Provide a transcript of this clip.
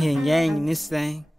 Yin yang in this thing.